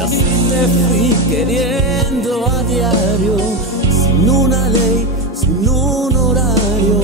así te fui queriendo a diario, sin una ley, sin un horario.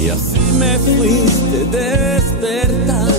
Y así me fuiste despertando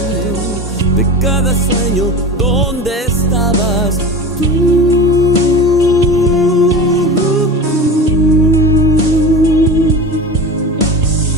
de cada sueño donde estabas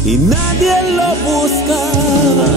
Y nadie lo buscaba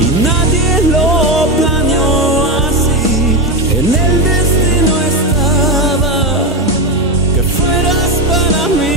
y nadie lo planeó así. En el destino estaba. Que fueras para mí.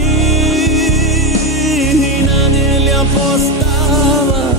Y nadie le apostaba.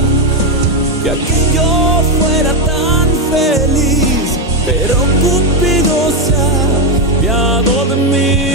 Que aquello fuera tan feliz, pero Cupido se ha de mí.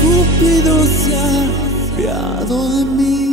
Cupido se ha apiado de mí.